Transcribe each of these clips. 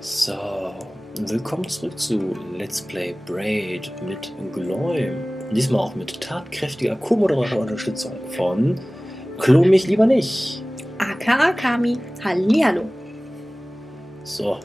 So, willkommen zurück zu Let's Play Braid mit Gloim. Diesmal auch mit tatkräftiger Co-Moderator-Unterstützung von Klon mich lieber nicht. aka Kami. Hallihallo. So,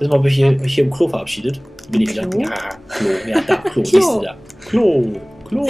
diesmal habe ich hier, mich hier im Klo verabschiedet. Bin ich wieder. Klo? Ja, Klo, ja, da, Klo, Klo. siehst du da. Klo, Klo,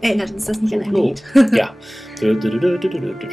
Erinnert uns das nicht an ein Klo. Lied? Ja.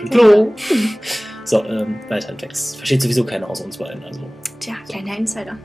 Klo. So, ähm, weiter im Text. Versteht sowieso keiner außer uns beiden, also. Tja, kleiner Insider.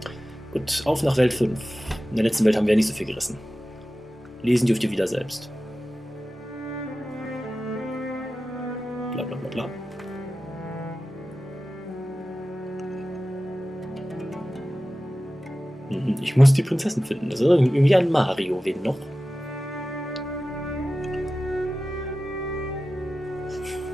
Gut, auf nach Welt 5. In der letzten Welt haben wir ja nicht so viel gerissen. Lesen dürft ihr wieder selbst. Bla bla bla bla. Mhm, Ich muss die Prinzessin finden. Das ist irgendwie ein Mario. Wen noch?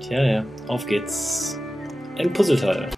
Tja, ja. Auf geht's. Ein Puzzleteil.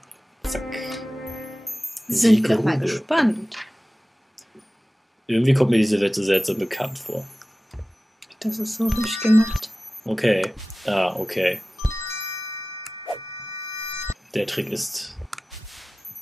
Zack. Sind wir mal gespannt. Irgendwie kommt mir diese Welt so seltsam bekannt vor. Das ist so hübsch gemacht. Okay. Ah, okay. Der Trick ist.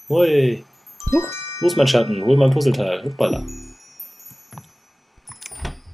Hui. Huch. Wo ist mein Schatten? Hol mein Puzzleteil. Hoppala.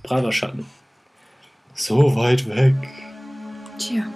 Braver Schatten. So weit weg. Tja.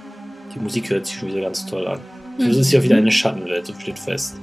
Die Musik hört sich schon wieder ganz toll an. Das ist ja wieder eine Schattenwelt, so steht fest.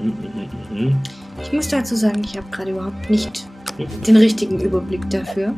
Mhm, mhm, mhm, Ich muss dazu sagen, ich habe gerade überhaupt nicht mhm. den richtigen Überblick dafür.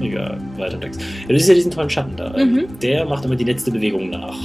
Egal, weiter Text. Ja, du siehst ja diesen tollen Schatten da. Mhm. Der macht immer die letzte Bewegung nach.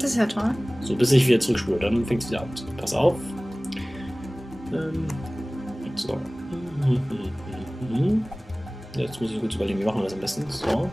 Das ist ja toll. So, bis ich wieder zurückspule, dann fängt es wieder an. Pass auf. Ähm, so. Mhm, mhm, mhm. Jetzt muss ich kurz überlegen, wie machen wir das am besten. So.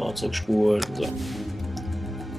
So, zurückspulen. So.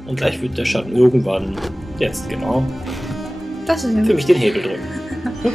Und gleich wird der Schatten irgendwann, jetzt genau, Das ist ja für mich den Hebel drücken.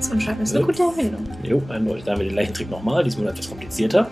So ein Schatten ist eine gute Erfindung. Jo, eindeutig. Da haben wir den gleichen Trick nochmal, diesmal etwas komplizierter.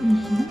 Mhm.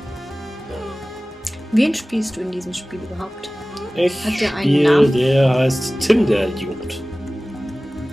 Wen spielst du in diesem Spiel überhaupt? Ich Hat der einen spiele, Namen? der heißt Tim der Idiot.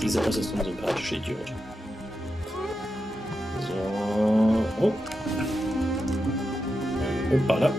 Dieser äußerst unsympathische Idiot. So. Oh. Hoppala.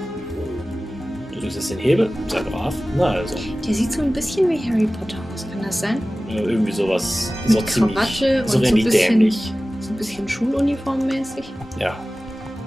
Du drückst jetzt den Hebel. Sei brav. Na also. Der sieht so ein bisschen wie Harry Potter aus, kann das sein? Äh, Irgendwie sowas. So Mit ziemlich. Krawatte so und so ein bisschen, dämlich. so ein bisschen Schuluniformmäßig. Ja.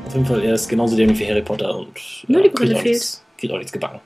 Auf jeden Fall, er ist genauso dämlich wie Harry Potter und. Nur ja, die Brille fehlt. Nichts, kriegt auch nichts gebacken.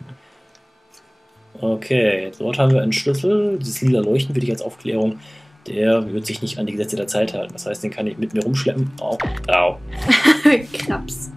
Okay, dort haben wir einen Schlüssel. Dieses lila Leuchten würde ich als Aufklärung. Der wird sich nicht an die Gesetze der Zeit halten. Das heißt, den kann ich mit mir rumschleppen. Auch, au, Klaps.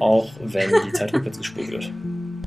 Auch wenn die Zeit rückwärts gespult wird.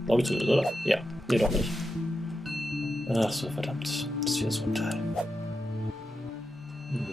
Glaube ich zumindest, oder? Ja. Nee, doch nicht. Ach so, verdammt. Das ist wieder so ein Teil. Hm.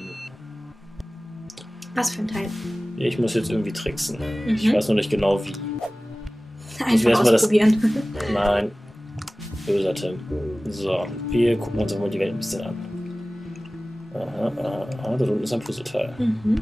Was für ein Teil. Ich muss jetzt irgendwie tricksen. Mhm. Ich weiß noch nicht genau wie. Einfach mal das- ausprobieren. Nein. Böser Tim. So, wir gucken uns mal die Welt ein bisschen an. Aha, aha, aha, da unten ist ein Puzzleteil. Mhm.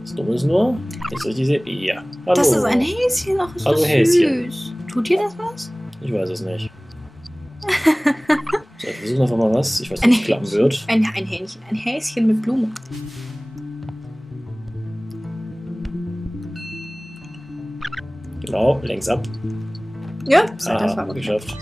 Das Dumme ist nur, soll ich diese. Ja. Hallo. Das ist ein Häschen, ach ist Hallo, das Häschen. süß. Tut dir das was? Ich weiß es nicht. So, wir versuchen einfach mal was. Ich weiß nicht, ob es klappen wird. Ein, ein Hähnchen. Ein Häschen mit Blume. Genau, längs ab. Ja, das war Aha, gut. geschafft.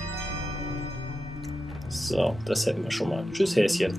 So, das hätten wir schon mal. Tschüss, Häschen.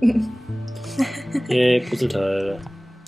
Yay, Puzzleteil.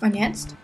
Und jetzt?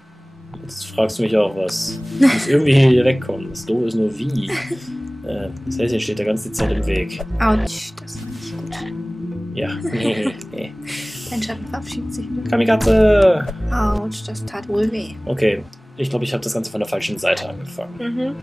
Jetzt fragst du mich auch was. Du musst irgendwie hier wegkommen. Das Doof ist nur wie. Äh, das Häschen steht da ganz dezent im Weg. Autsch, das war nicht gut. Ja. Nee, nee. Dein Schatten verabschiedet sich. wieder. Kamikaze! Autsch, das tat wohl weh. Okay, ich glaube, ich habe das Ganze von der falschen Seite angefangen. Mhm.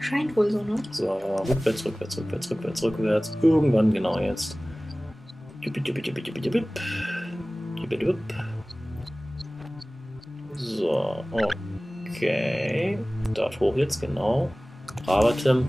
Scheint wohl so, ne? So, rückwärts, rückwärts, rückwärts, rückwärts, rückwärts. Irgendwann genau jetzt. Juppit, juppit, juppit, juppit, juppit. So, okay. Dort hoch jetzt, genau. Braver Tim.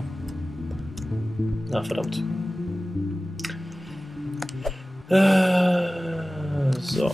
Na, verdammt. Äh, so,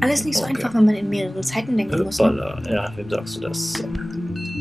Alles nicht so Okay. einfach, wenn man in mehrere Zeiten denken muss. Ne? hoppala. Ja, wem sagst du das? So.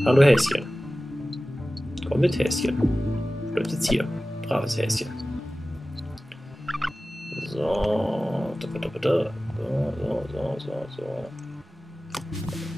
Hallo Häschen. Komm mit Häschen. Bleib jetzt hier. Braves Häschen. So, da, da, da, da. So, so, so, so,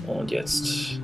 so. und jetzt.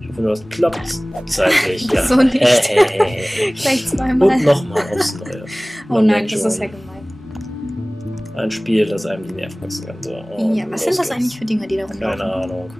Ich hoffe nur, das klappt zeitlich. Ja. So nicht. Äh, äh, äh. Gleich zweimal. Und nochmal aufs Neue. Oh Man nein, merkt das ist schon, ja gemein. Ein Spiel, das einem die Nerven kosten kann. So, und Ja, was sind das geht's. eigentlich für Dinger, die da rumlaufen? Keine Ahnung.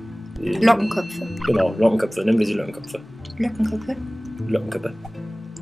Die- Lockenköpfe. Genau, Lockenköpfe. Nennen wir sie Lockenköpfe. Lockenköpfe? Lockenköpfe.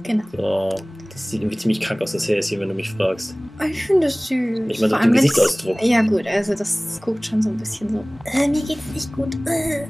Genau. So, das sieht irgendwie ziemlich krank aus, das Häschen, wenn du mich fragst. Oh, Ich finde das süß. Nicht mal so Vor den Gesichtsausdruck. Ja gut, also das guckt schon so ein bisschen so. Äh, mir geht's nicht gut. Äh.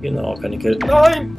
Genau, Kanickel. Nein!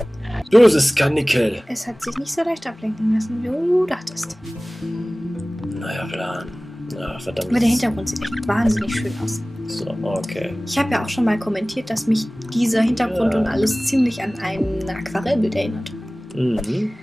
Böses Kanickel! Es hat sich nicht so leicht ablenken lassen, wie du dachtest. Naja, Plan. Na, verdammt. Aber der Hintergrund sieht echt wahnsinnig schön aus. So, okay. Ich habe ja auch schon mal kommentiert, dass mich dieser Hintergrund Ja. und alles ziemlich an ein Aquarellbild erinnert. Mhm.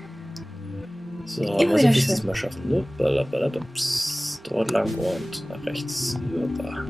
So, Immer mal sehen, wie ich das mal schaffen. Ne? Balabalabaps. Dort lang und nach rechts. Hoppa.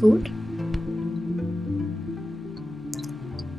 Gut.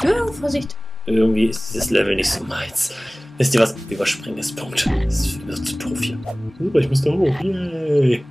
Ja, Vorsicht. Irgendwie ist dieses Level nicht so meins. Wisst ihr was? Wir überspringen das Punkt. Das ist mir zu doof hier. Super, ich muss da hoch. Yay.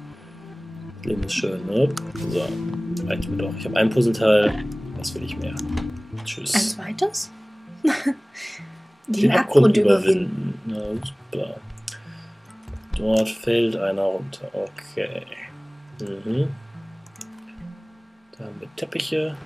Das Leben ist schön, ne? So, reicht mir doch. Ich habe ein Puzzleteil. Was will ich mehr? Tschüss. Ein zweites? Den Abgrund überwinden. Na, super. Dort fällt einer runter. Okay. Mhm. Da haben wir Teppiche.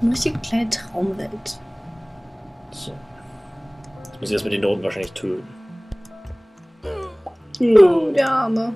Eine richtige kleine Traumwelt. So. Jetzt muss ich erstmal den da unten wahrscheinlich töten. Oh, der Arme.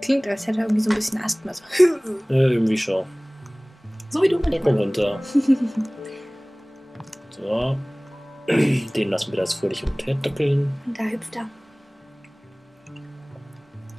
Klingt, als hätte er irgendwie so ein bisschen Asthma. Ja, irgendwie schon. so wie du mit Komm dem. runter. So. Den lassen wir das fröhlich und her dackeln. Und da hüpft er.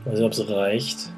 Mal sehen, ob es reicht.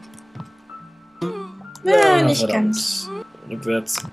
Ja, nicht verdammt. ganz. Rückwärts.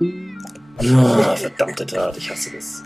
Oh, verdammte Tat, ich hasse das.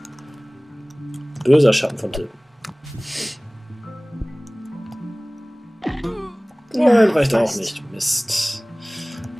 Böser Schatten von Tilgen. Nein, reicht auch nicht. Mist.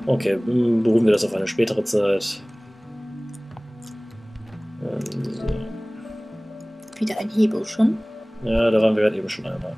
Okay, beruhen wir das auf eine spätere Zeit. So. Wieder ein Hebel schon. Ja, da waren wir gerade eben schon einmal.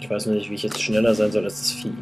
Ich weiß nur nicht, wie ich jetzt schneller sein soll als das Vieh.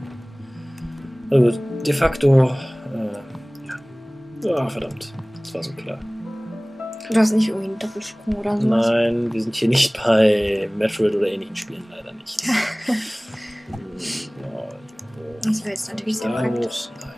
Also de facto. Äh, ja. Ah, verdammt. Das war so klar. Du hast nicht irgendwie einen Doppelsprung oder sowas. Nein, wir sind hier nicht bei Metroid oder ähnlichen Spielen, leider nicht. Hm, ja, ja. Das wäre jetzt natürlich sehr praktisch. Nein.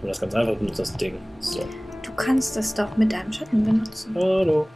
Will das ganz einfach benutzen, das Ding. So. Du kannst das doch mit deinem Schatten benutzen. Hallo.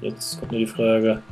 Jetzt kommt mir die Frage.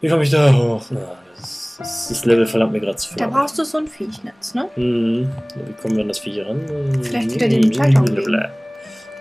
Wie komme ich da hoch? Na, das, das, das Level verlangt mir gerade zu viel. Da brauchst du so ein Viechnetz, ne? Hm, wie kommen wir an das Viech ran? Vielleicht wieder den Schalter. Blablabla.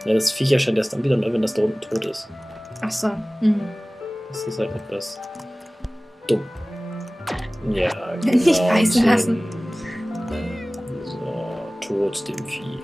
Ja, das Viech erscheint erst dann wieder, ne, wenn das da unten tot ist. Ach so. Mhm. Das ist halt etwas dumm. Ja, genau. Nicht beißen lassen. So, tot dem Vieh.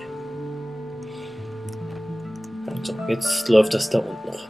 So, jetzt läuft das da unten noch.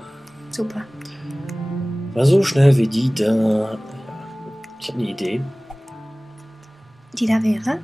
Super. War so schnell wie die da. Ich habe eine Idee. Die da wäre?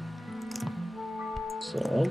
So.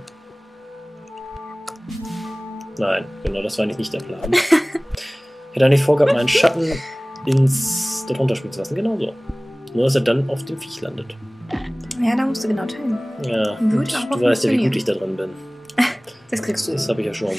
Nein, genau, das war eigentlich nicht der Plan. ich hätte eigentlich vorgehabt, meinen Schatten ins darunter spielen zu lassen. Genau so. Nur, dass er dann auf dem Viech landet. Ja, da musst du genau teilen. Ja, Würde gut, du weißt ja, wie gut ich da drin bin. Das kriegst du. Das habe ich ja schon.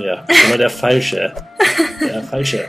Ja, immer der Falsche. Der Falsche.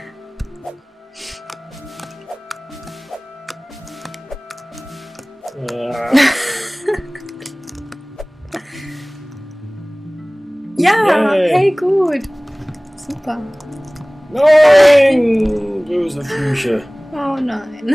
Ja, Yay. hey, gut. Super. Nein! Böse Flüche. Oh nein.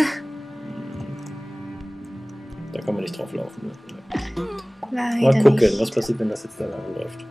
Da kann man nicht drauf laufen. Ne? Leider Mal gucken, nicht. was passiert, wenn das jetzt da lang läuft.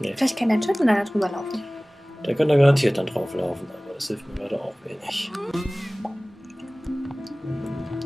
Nee, Vielleicht kann dein Schatten da drüber laufen. der kann da garantiert dann drauf laufen, aber das hilft mir leider auch wenig.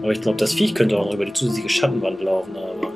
Aber ich glaube, das Viech könnte auch noch über die zusätzliche Schattenwand laufen, aber.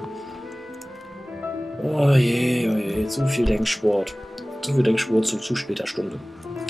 Oh je, oh je, zu viel Denksport. Zu viel Denksport zu zu später Stunde.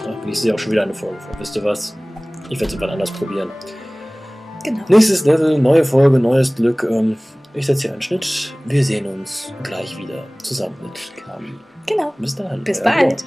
Ach, wie ich sehe auch schon wieder eine Folge vor. Wisst ihr was? Ich werde es irgendwann anders probieren. Genau. Nächstes Level, neue Folge, neues Glück. Ähm, ich setze hier einen Schnitt. Wir sehen uns gleich wieder zusammen mit Kami. Genau. Bis dahin. Bis bald.